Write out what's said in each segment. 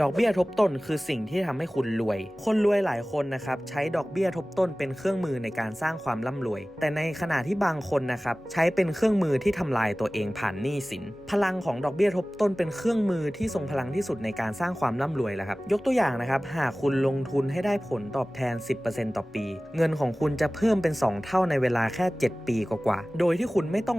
ดอกเบี้ยทบต้นคือสิ่งที่ทำให้คุณรวย คนรวยหลายคนนะครับใช้ดอกเบี้ยทบต้นเป็นเครื่องมือในการสร้างความร่ำรวย แต่ในขณะที่บางคนนะครับใช้เป็นเครื่องมือที่ทำลายตัวเองผ่านหนี้สิน พลังของดอกเบี้ยทบต้นเป็นเครื่องมือที่ทรงพลังที่สุดในการสร้างความร่ำรวยแหละครับ ยกตัวอย่างนะครับหากคุณลงทุนให้ได้ผลตอบแทน 10%ต่อปี เงินของคุณจะเพิ่มเป็น 2 เท่าในเวลาแค่ 7 ปีกว่าๆโดยที่คุณไม่ต้อง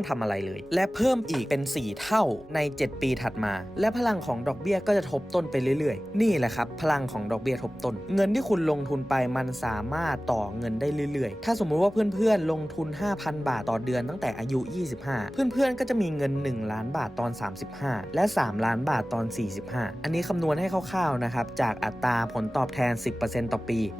ทำอะไรเลย และเพิ่มอีกเป็น 4 เท่าใน 7 ปีถัดมา และพลังของดอกเบี้ยก็จะทบต้นไปเรื่อยๆ นี่แหละครับ พลังของดอกเบี้ยทบต้น เงินที่คุณลงทุนไปมันสามารถต่อเงินได้เรื่อยๆ ถ้าสมมุติว่าเพื่อนๆ ลงทุน 5,000 บาทต่อเดือนตั้งแต่อายุ 25 เพื่อนๆ ก็จะมีเงิน 1 ล้านบาทตอน 35 และ 3 ล้านบาทตอน 45 อันนี้คำนวณให้คร่าวๆนะครับจากอัตราผลตอบแทน 10%ต่อปี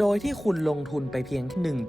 โดยที่คุณลงทุนไปเพียง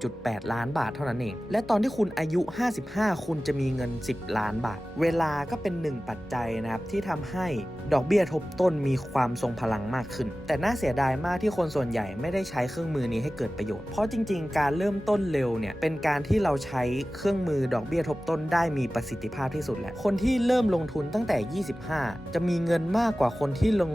1.8 ล้านบาทเท่านั้นเอง และตอนที่คุณอายุ 55 คุณจะมีเงิน 10 ล้านบาท เวลาก็เป็นหนึ่งปัจจัยนะครับที่ทำให้ดอกเบี้ยทบต้นมีความทรงพลังมากขึ้น แต่น่าเสียดายมากที่คนส่วนใหญ่ไม่ได้ใช้เครื่องมือนี้ให้เกิดประโยชน์ เพราะจริง ๆ การเริ่มต้นเร็วเนี่ยเป็นการที่เราใช้เครื่องมือดอกเบี้ยทบต้นได้มีประสิทธิภาพที่สุดแหละ คนที่เริ่มลงทุนตั้งแต่ 25 จะมีเงินมากกว่าคนที่ลง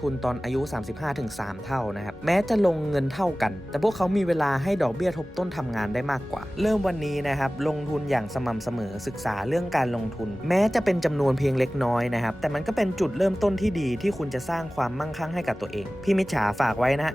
ทุนตอนอายุ 35ถึง3เท่านะครับ แม้จะลงเงินเท่ากัน แต่พวกเขามีเวลาให้ดอกเบี้ยทบต้นทำงานได้มากกว่า เริ่มวันนี้นะครับ ลงทุนอย่างสม่ำเสมอศึกษาเรื่องการลงทุน แม้จะเป็นจำนวนเพียงเล็กน้อยนะครับ แต่มันก็เป็นจุดเริ่มต้นที่ดีที่คุณจะสร้างความมั่งคั่งให้กับตัวเอง พี่มิจฉาฝากไว้นะ